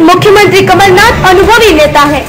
मुख्यमंत्री कमलनाथ अनुभवी नेता है।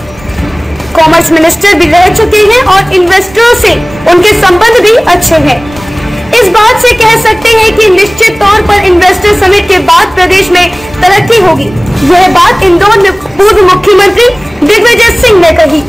कॉमर्स मिनिस्टर भी रह चुके हैं और इन्वेस्टरों से उनके संबंध भी अच्छे हैं। इस बात से कह सकते हैं कि निश्चित तौर पर इन्वेस्टर समिट के बाद प्रदेश में तरक्की होगी। यह बात इंदौर में पूर्व मुख्यमंत्री दिग्विजय सिंह ने कही।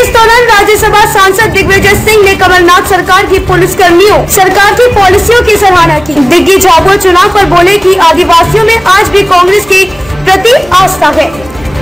इस दौरान राज्यसभा सांसद दिग्विजय सिंह ने कमलनाथ सरकार की पुलिस कर्मियों सरकार की पॉलिसियों की सराहना की। दिग्गी झाबुआ चुनाव पर बोले कि आदिवासियों में आज भी कांग्रेस के प्रति आस्था है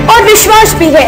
और विश्वास भी है।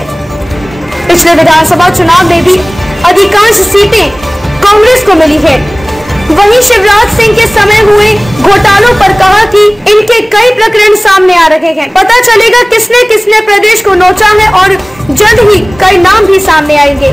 पिछले विधानसभा चुनाव में भी अधिकांश सीटें कांग्रेस को मिली है। वहीं शिवराज सिंह के समय हुए घोटालों पर कहा कि इनके कई प्रकरण सामने आ रहे हैं। पता चलेगा किसने किसने प्रदेश को नोचा है और जल्द ही कई नाम भी सामने आएँगे।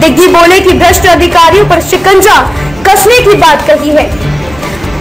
दिग्गी बोले कि भ्रष्ट अधिकारियों पर शिकंजा कसने की बात कही है।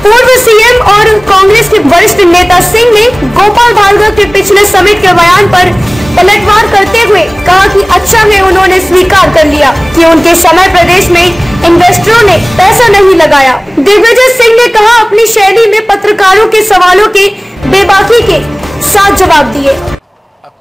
पूर्व सीएम और कांग्रेस के वरिष्ठ नेता सिंह ने गोपाल भार्गव के पिछले समिट के बयान पर पलटवार करते हुए कहा कि अच्छा है उन्होंने स्वीकार कर लिया कि उनके समय प्रदेश में इन्वेस्टरों ने पैसा नहीं लगाया। दिग्विजय सिंह ने कहा, अपनी शैली में पत्रकारों के सवालों के बेबाकी के साथ जवाब दिए।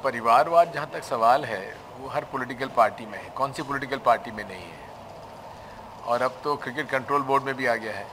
परिवारवाद जहाँ तक सवाल है, वो हर पॉलिटिकल पार्टी में है। कौन सी पॉलिटिकल पार्टी में नहीं है? और अब तो क्रिकेट कंट्रोल बोर्ड में भी आ गया है।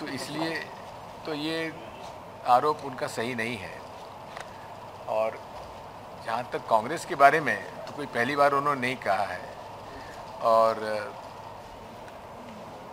तो इसलिए तो ये आरोप उनका सही नहीं है। और जहाँ तक कांग्रेस के बारे में तो कोई पहली बार उन्होंने नहीं कहा है। और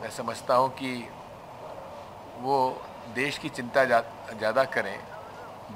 मैं समझता हूँ कि वो देश की चिंता ज़्यादा करें,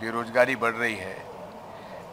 बेरोजगारी बढ़ रही है।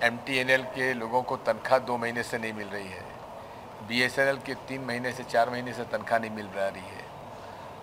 एमटीएनएल के लोगों को तनख्वाह दो महीने से नहीं मिल रही है। बीएसएनएल के तीन महीने से, चार महीने से तनख्वाह नहीं मिल रही है।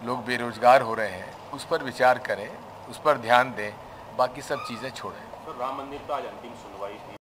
लोग बेरोजगार हो रहे हैं, उस पर विचार करें, उस पर ध्यान दें, बाकी सब चीज़ें छोड़ें। सर, राम मंदिर का आज अंतिम सुनवाई थी।